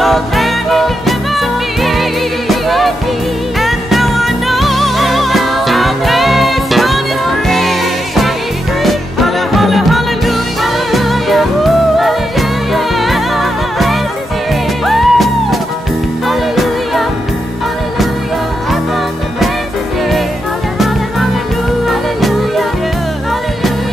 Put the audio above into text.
so glad.